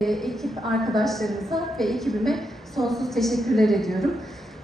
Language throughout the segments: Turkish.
E, ekip arkadaşlarımıza ve ekibime sonsuz teşekkürler ediyorum.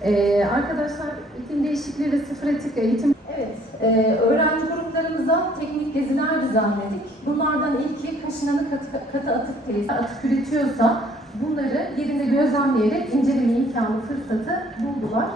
E, arkadaşlar iklim değişikliği ve sıfır etik eğitim Evet, e, öğrenci gruplarımıza teknik geziler düzenledik. Bunlardan ilki kaşınanı katı, katı atık tesisi atık üretiyorsa bunları yerinde gözlemleyerek inceleme imkanı fırsatı buldular.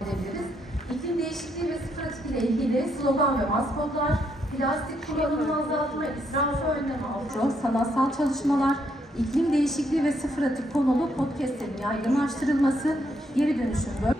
Edebiliriz. İklim değişikliği ve sıfır atık ile ilgili slogan ve maskotlar, plastik kullanımını azaltma, israfı önleme altı, sanatsal çalışmalar, iklim değişikliği ve sıfır atık konulu podcastlerin yaygınlaştırılması, geri dönüşüm böl-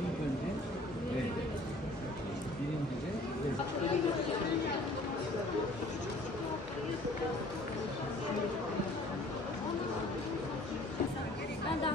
İlk önce evet. Birinci de evet. Ben de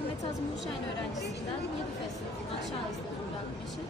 Uşayn öğrencisinden 7 Fesat aşağısında bırakmışım.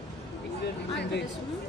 Arkadaşımın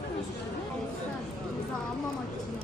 Ceza almamak için.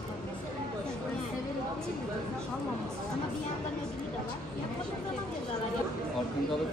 Severek için de ceza almamak. Ama bir yandan ödülü de var. Yapmadığın zaman cezalar yap. Farkındalık,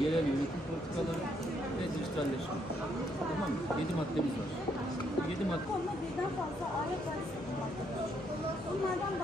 yerel yönetim politikaları ve dijitalleşme. Tamam mı? Yedi maddemiz var. Yedi madde. Konuda birden fazla ayet var sıkılmaktadır. Bunlardan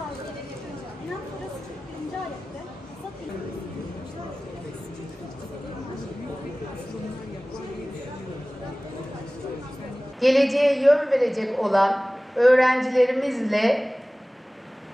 geleceğe yön verecek olan öğrencilerimizle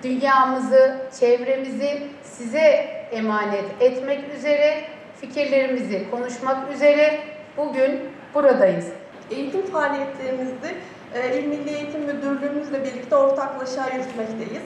dünyamızı, çevremizi size emanet etmek üzere fikirlerimizi konuşmak üzere bugün buradayız. Eğitim faaliyetlerimizi e, İl Milli Eğitim Müdürlüğümüzle birlikte ortaklaşa yürütmekteyiz.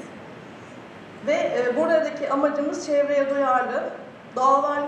Ve e, buradaki amacımız çevreye duyarlı,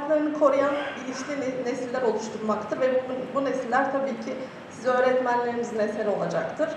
doğal varlıklarını koruyan bilinçli ne- nesiller oluşturmaktır ve bu, bu nesiller tabii ki siz öğretmenlerimizin eseri olacaktır.